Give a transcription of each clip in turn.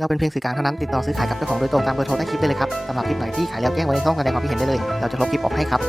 เราเป็นเพียงสื่อกลางเท่านั้นติดต่อซื้อขายกับเจ้าของโดยตรงตามเบอร์โทรใต้คลิปได้เลยครับสำหรับคลิปไหนที่ขายแล้วแจ้งไว้ในช่องแสดงความคิดเห็นได้เลย เราจะลบคลิปออกให้ครับ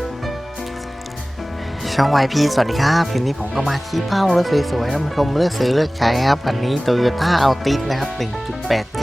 ช่อง YP สวัสดีครับคลิปนี้ผมก็มาที่เป้ารถสวยๆนะมาชมเลือกซื้อเลือกใช้ครับคันนี้ Toyota Altis นะครับ 1.8G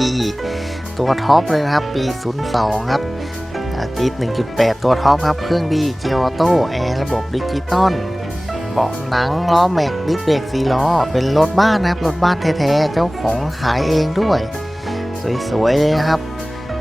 ตัวท็อปเลยนะครับ ปี 02 ครับ Altis 1.8 ตัวท็อปครับ เครื่องดีเกียร์ออโต้แอร์ระบบดิจิตอลเบาะหนังล้อแม็กดิสเบรกสีล้อเป็นรถบ้านนะครับรถบ้านแท้ๆเจ้าของขายเองด้วย สวยๆเลยนะครับ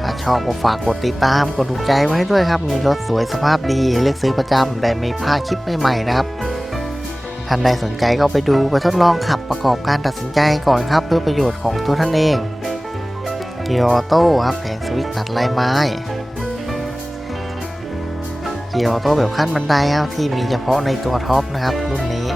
ถ้าชอบก็ฝากกดติดตามกดถูกใจไว้ด้วยครับ มีรถสวยสภาพดีเลือกซื้อประจำได้ไม่พลาดคลิปใหม่ๆนะครับท่านใดสนใจก็ไปดูไปทดลองขับประกอบการตัดสินใจก่อนครับเพื่อประโยชน์ของตัวท่านเองเกียร์ออโต้ครับแผงสวิตช์ตัดลายไม้เกียร์ออโต้แบบขั้นบันไดครับที่มีเฉพาะในตัวท็อปนะครับรุ่นนี้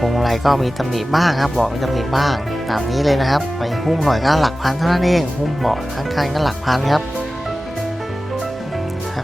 พวงมาลัยก็มีตำหนิบ้างครับเบาะมีตำหนิบ้าง ตามนี้เลยนะครับไปหุ้มหน่อยก็หลักพันเท่านั้นเองหุ้มเบาะข้างๆก็หลักพันครับ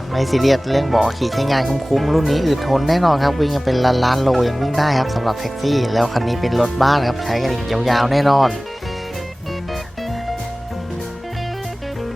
ไม่ซีเรียสเรื่องเบาะขี่ใช้งานคุ้มๆรุ่นนี้อึดทนแน่นอนครับวิ่งกันเป็นล้านล้านโลยังวิ่งได้ครับสำหรับแท็กซี่ แล้วคันนี้เป็นรถบ้านครับใช้กันอีกยาวๆแน่นอน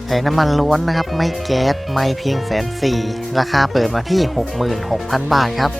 ใช้น้ำมันล้วนนะครับ ไม่แก๊ส ไม่เพียงแสนสี่ราคาเปิดมาที่ 66,000 บาทครับ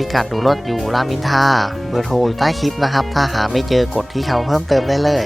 พิกัดดูรถอยู่รามอินทาเบอร์โทรอยู่ใต้คลิปนะครับ ถ้าหาไม่เจอกดที่เขาเพิ่มเติมได้เลย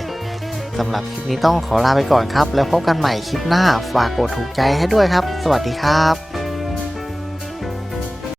สำหรับคลิปนี้ต้องขอลาไปก่อนครับ แล้วพบกันใหม่คลิปหน้าฝากกดถูกใจให้ด้วยครับ สวัสดีครับ